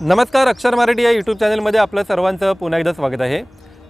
नमस्कार अक्षर मराठी या यूट्यूब चॅनलमध्ये आपलं सर्वांचं पुन्हा एकदा स्वागत आहे.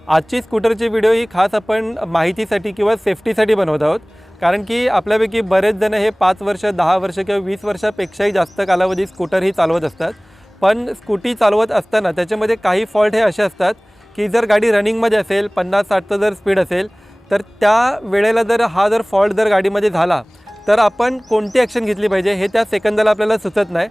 आजची स्कूटरची व्हिडिओ ही खास आपण माहितीसाठी किंवा सेफ्टीसाठी बनवत आहोत. कारण की आपल्यापैकी बरेच जण हे पाच वर्ष दहा वर्ष किंवा वीस वर्षापेक्षाही जास्त कालावधी स्कूटर ही चालवत असतात. पण स्कूटी चालवत असताना त्याच्यामध्ये काही फॉल्ट हे असे असतात की जर गाडी रनिंगमध्ये असेल पन्नास साठचं जर स्पीड असेल तर त्या वेळेला जर हा जर फॉल्ट जर गाडीमध्ये झाला तर आपण कोणती ॲक्शन घेतली पाहिजे हे त्या सेकंदाला आपल्याला सुचत नाही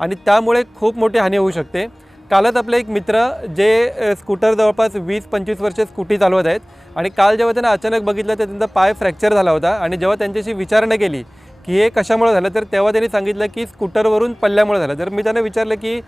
आणि त्यामुळे खूप मोठी हानी होऊ शकते. कालच आपले एक मित्र जे स्कूटर जवळपास वीस पंचवीस वर्षे स्कूटी चालवत आहेत आणि काल जेव्हा त्यांना अचानक बघितलं तर त्यांचा पाय फ्रॅक्चर झाला होता आणि जेव्हा त्यांच्याशी विचारणा केली की हे कशामुळे झालं तर तेव्हा त्यांनी सांगितलं की स्कूटरवरून पल्ल्यामुळे झालं. तर मी त्यांना विचारलं की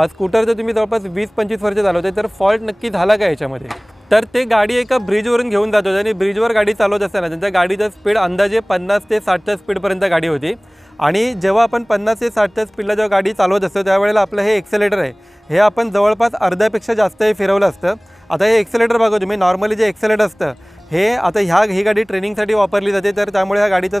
स्कूटर जर तुम्ही जवळपास वीस पंचवीस वर्ष चालवते तर फॉल्ट नक्की झाला का याच्यामध्ये? तर ते गाडी एका ब्रिजवरून घेऊन जात होते आणि ब्रिजवर गाडी चालवत असताना त्यांच्या गाडीचा स्पीड अंदाजे पन्नास ते साठच्या स्पीडपर्यंत गाडी होती. आणि जेव्हा आपण पन्नास ते साठच्या स्पीडला जेव्हा गाडी चालवत असतो त्यावेळेला आपलं हे एक्सेलेटर आहे. हे आपण जवळपास अर्ध्यापेक्षा जास्त हे फिरवलं असतं. आता हे एक्सेलेटर बघा तुम्ही नॉर्मली जे एक्सेलेटर असतं हे आता ह्या ही गाडी ट्रेनिंगसाठी वापरली जाते तर त्यामुळे ह्या गाडीचं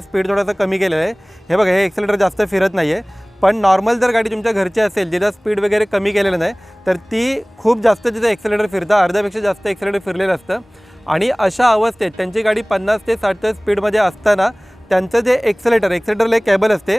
स्पीड थोडंसं कमी केलेलं आहे. हे बघा हे एक्सेलेटर जास्त फिरत नाही आहे पण नॉर्मल जर गाडी तुमच्या घरची असेल जिला स्पीड वगैरे कमी केलेलं नाही तर ती खूप जास्त तिचं एक्सेलेटर फिरतं अर्ध्यापेक्षा जास्त एक्सेलेटर फिरलेलं असतं. आणि अशा अवस्थेत त्यांची गाडी पन्नास ते साठच्या स्पीडमध्ये असताना त्यांचं जे एक्सलेटर एक्सलेटरला एक कॅबल असते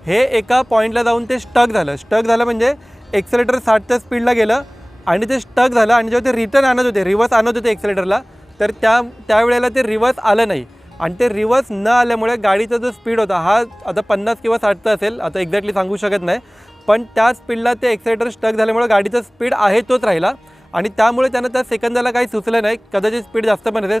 हे एका पॉईंटला जाऊन ते स्टक झालं. स्टक झालं म्हणजे एक्सलेटर साठच्या स्पीडला गेलं आणि ते स्टक झालं आणि जेव्हा ते रिटर्न आणत होते रिवर्स आणत होते एक्सलेटरला तर त्या त्यावेळेला ते रिवर्स आलं नाही. आणि ते रिवर्स न आल्यामुळे गाडीचा जो स्पीड होता हा आता पन्नास किंवा साठचा असेल आता एक्झॅक्टली सांगू शकत नाही. पण त्या स्पीडला ते एक्सेलेटर स्टक झाल्यामुळे गाडीचा स्पीड आहे तोच राहिला आणि त्यामुळे त्यांना त्या सेकंदाला काही सुचलं नाही. कदाचित स्पीड जास्त पण असेल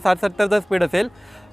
साठ सत्तरचा स्पीड असेल.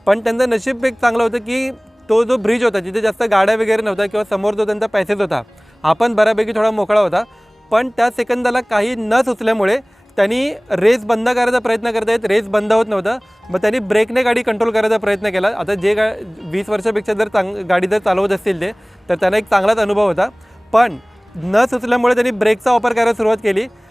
पण त्यांचं नशीब एक चांगलं होतं की तो जो ब्रिज होता जिथे जास्त गाड्या वगैरे नव्हत्या किंवा समोर जो त्यांचा पॅसेज होता आपण बऱ्यापैकी थोडा मोकळा होता. पण त्या सेकंदाला काही न सुचल्यामुळे त्यांनी रेस बंद करायचा प्रयत्न करत आहेत रेस बंद होत नव्हता. मग त्यांनी ब्रेकने गाडी कंट्रोल करायचा प्रयत्न केला. आता जे गा वीस वर्षापेक्षा जर चांग गाडी जर चालवत असतील ते तर त्यांना एक चांगलाच अनुभव होता. पण न सुचल्यामुळे त्यांनी ब्रेकचा वापर करायला सुरुवात केली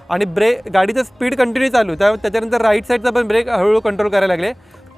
आणि ब्रेक गाडीचं स्पीड कंटिन्यू चालू. त्या त्याच्यानंतर राईट साईडचा पण ब्रेक हळूहळू कंट्रोल करायला लागले.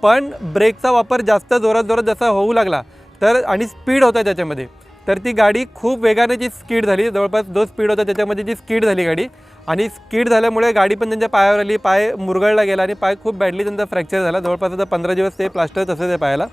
पण ब्रेकचा वापर जास्त जोरात जोरात जसा होऊ लागला तर आणि स्पीड होता त्याच्यामध्ये. तर ती गाडी खूप वेगाने जी स्कीड झाली जवळपास जो स्पीड होता त्याच्यामध्ये जी स्कीड झाली गाडी आणि स्कीड झाल्यामुळे गाडी पण त्यांच्या पायावर आली पाय मुरगळला गेला आणि पाय खूप बॅडली त्यांचा फ्रॅक्चर झाला. जवळपास आता पंधरा दिवस ते प्लास्टर तसंच आहे पायाला.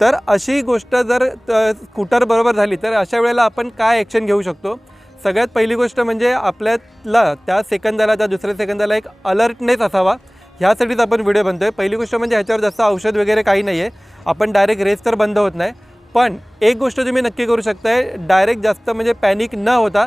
तर अशी गोष्ट जर स्कूटर बरोबर झाली तर अशा वेळेला आपण काय ॲक्शन घेऊ शकतो? सगळ्यात पहिली गोष्ट म्हणजे आपल्याला त्या सेकंदाला त्या दुसऱ्या सेकंदाला एक अलर्टनेस असावा. ह्यासाठीच आपण व्हिडिओ बनतो आहे पहिली गोष्ट म्हणजे ह्याच्यावर जास्त औषध वगैरे काही नाही आहे आपण डायरेक्ट रेस तर बंद होत नाही. पण एक गोष्ट तुम्ही नक्की करू शकताय डायरेक्ट जास्त म्हणजे पॅनिक न होता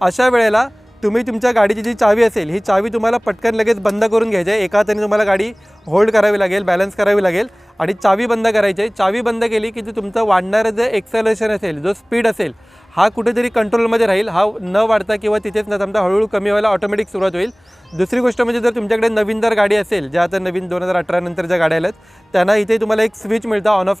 अशा वेळेला तुम्ही तुमच्या गाडीची जी चावी असेल ही चावी तुम्हाला पटकन लगेच बंद करून घ्यायची आहे. एका हाताने तुम्हाला गाडी होल्ड करावी लागेल बॅलन्स करावी लागेल आणि चावी बंद करायची आहे. चावी बंद केली की जे तुमचं वाढणारं जे एक्सेलेशन असेल जो स्पीड असेल हा कुठेतरी कंट्रोलमध्ये राहील. हा न वाढता किंवा तिथेच न थांबता हळूहळू कमी व्हायला ऑटोमॅटिक सुरुवात होईल. दुसरी गोष्ट म्हणजे जर तुमच्याकडे नवीन जर गाडी असेल ज्या आता नवीन दोन हजार अठरा नंतर ज्या गाड्या आहेत त्यांना इथे तुम्हाला एक स्विच मिळतं ऑन ऑफ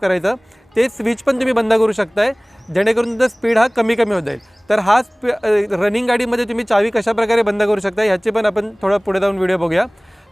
करायचं. ते स्विच पण तुम्ही बंद करू शकताय. जेणेकरून तुमचा स्पीड हा कमी कमी होत जाईल. तर हा स्पी रनिंग गाडीमध्ये तुम्ही चावी कशाप्रकारे बंद करू शकता ह्याची पण आपण थोडं पुढे जाऊन व्हिडिओ बघूया.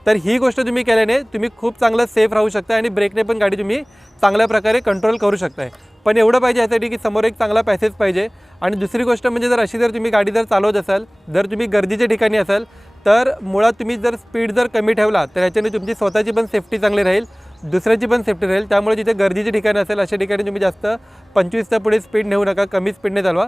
तर ही गोष्ट तुम्ही केल्याने तुम्ही खूप चांगलं सेफ राहू शकता आणि ब्रेकने पण गाडी तुम्ही चांगल्या प्रकारे कंट्रोल करू शकताय. पण एवढं पाहिजे यासाठी की समोर एक चांगला पॅसेज पाहिजे. आणि दुसरी गोष्ट म्हणजे जर अशी जर तुम्ही गाडी जर चालवत असाल जर तुम्ही गर्दीच्या ठिकाणी असाल तर मुळात तुम्ही जर स्पीड जर कमी ठेवला तर ह्याच्याने तुमची स्वतःची पण सेफ्टी चांगली राहील दुसऱ्याची पण सेफ्टी राहील. त्यामुळे जिथे गर्दीचे ठिकाणी असेल अशा ठिकाणी तुम्ही जास्त पंचवीसच्या पुढे स्पीड नेऊ नका कमी स्पीडने चालवा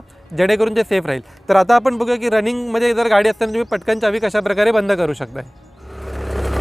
जेणेकरून ते सेफ राहील. तर आता आपण बघूया की रनिंगमध्ये जर गाडी असताना तुम्ही पटकन चावी कशाप्रकारे बंद करू शकताय.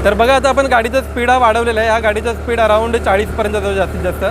तर बघा आता आपण गाडीचा स्पीड हा वाढवलेला आहे. हा गाडीचा स्पीड अराऊंड चाळीसपर्यंत जातो जास्तीत जास्त.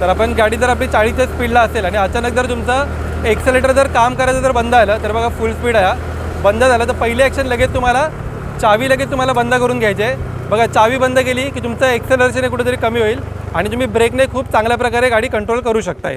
तर आपण गाडी जर आपली चाळीसच्या स्पीडला असेल आणि अचानक जर तुमचं एक्सलेटर जर काम करायचं जर बंद आलं तर बघा फुल स्पीड आहे हा. बंद झालं तर पहिले ॲक्शन लगेच तुम्हाला चावी लगेच तुम्हाला बंद करून घ्यायची आहे. बघा चावी बंद केली की तुमचं एक्सेलरेशन कुठेतरी कमी होईल आणि तुम्ही ब्रेकने खूप चांगल्या प्रकारे गाडी कंट्रोल करू शकताय.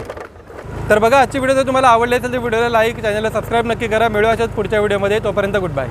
तर बघा आजची व्हिडिओ जर तुम्हाला आवडली असेल तर व्हिडिओला लाईक चॅनलला सबस्क्राईब नक्की करा. मिळू अशाच पुढच्या व्हिडिओमध्ये तोपर्यंत गुड बाय